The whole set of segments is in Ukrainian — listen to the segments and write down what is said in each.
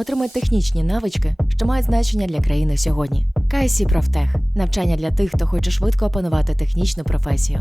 Отримай технічні навички, що мають значення для країни сьогодні. КСІ Профтех навчання для тих, хто хоче швидко опанувати технічну професію.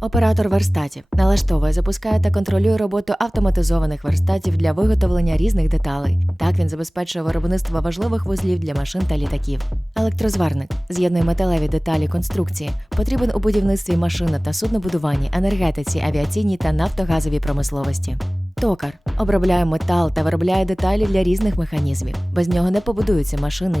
Оператор верстатів налаштовує, запускає та контролює роботу автоматизованих верстатів для виготовлення різних деталей. Так він забезпечує виробництво важливих вузлів для машин та літаків. Електрозварник з'єднує металеві деталі конструкції, потрібен у будівництві машини та суднобудуванні, енергетиці, авіаційній та нафтогазовій промисловості. Токар обробляє метал та виробляє деталі для різних механізмів. Без нього не побудуються машини,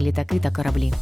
літаки та кораблі.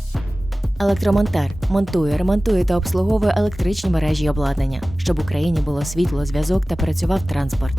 Електромонтер монтує, ремонтує та обслуговує електричні мережі й обладнання, щоб в Україні було світло, зв'язок та працював транспорт.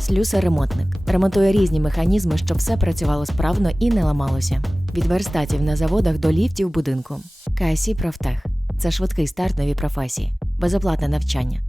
Слюсар-ремонтник ремонтує різні механізми, щоб все працювало справно і не ламалося. Від верстатів на заводах до ліфтів будинку. КСІ Профтех це швидкий старт новій професії, безоплатне навчання,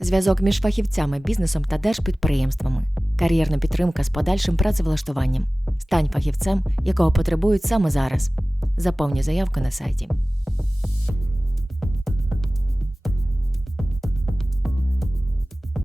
зв'язок між фахівцями, бізнесом та держпідприємствами, кар'єрна підтримка з подальшим працевлаштуванням. Стань фахівцем, якого потребують саме зараз. Заповнюй заявку на сайті.